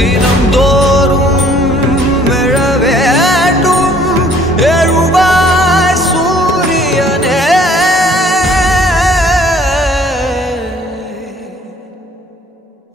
தினம்தோறும் எழ வேண்டும் எழுவாய் சூரியனே.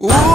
ஊ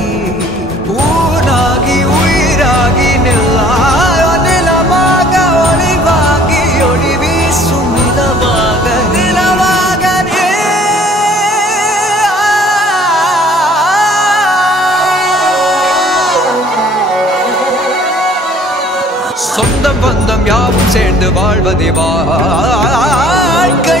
சொந்தம் பந்தம் யாவும் சேர்ந்து வாழ்வதே வாழ்க்கை.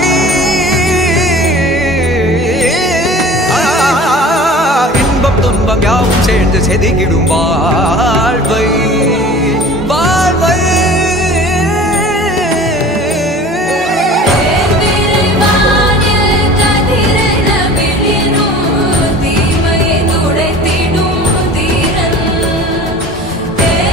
இன்பம் துன்பம் யாவும் சேர்ந்து செதுகிடும் வா